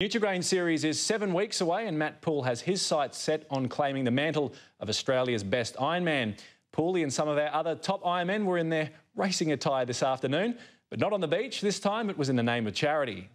Nutri-Grain Series is seven weeks away, and Matt Poole has his sights set on claiming the mantle of Australia's best Ironman. Pooley and some of our other top Ironmen were in their racing attire this afternoon, but not on the beach. This time it was in the name of charity.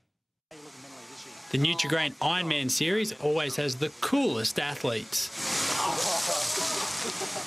The Nutri-Grain Ironman series always has the coolest athletes.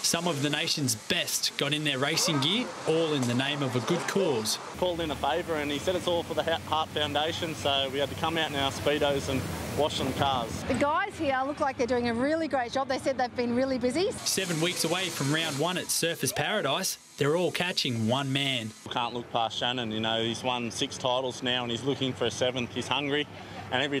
Some of the nation's best got in their racing gear, all in the name of a good cause. Called in a favour and he said it's all for the Heart Foundation, so we had to come out in our Speedos and wash some cars. The guys here look like they're doing a really great job. They said they've been really busy. Seven weeks away from round one at Surfers Paradise, they're all catching one man. Can't look past Shannon, you know, he's won six titles now and he's looking for a seventh. He's hungry and every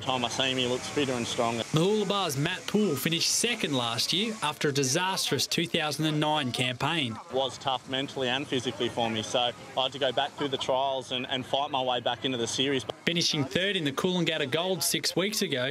time I see him, he looks fitter and stronger. Mooloolaba's Matt Poole finished second last year after a disastrous 2009 campaign. It was tough mentally and physically for me, so I had to go back through the trials and, and fight my way back into the series. Finishing third in the Coolangatta Gold six weeks ago,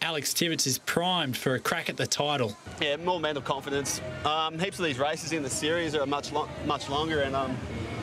Alex Tibbets is primed for a crack at the title. Yeah, more mental confidence. Um, heaps of these races in the series are much lo much longer, and um,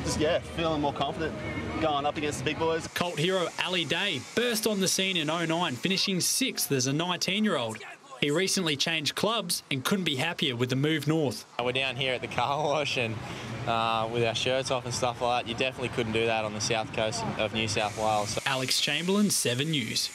just yeah, feeling more confident going up against the big boys. Cult hero Ali Day burst on the scene in 09, finishing sixth as a 19-year-old. He recently changed clubs and couldn't be happier with the move north. We're down here at the car wash and uh, with our shirts off and stuff like that. You definitely couldn't do that on the south coast of New South Wales. So. Alex Chamberlain, 7 News.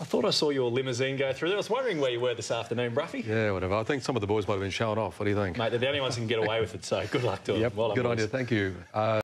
I thought I saw your limousine go through there. I was wondering where you were this afternoon, Bruffy. Yeah, whatever. I think some of the boys might have been showing off. What do you think? Mate, they're the only ones who can get away with it, so good luck to them. Yep, well good boys. idea. Thank you. Uh,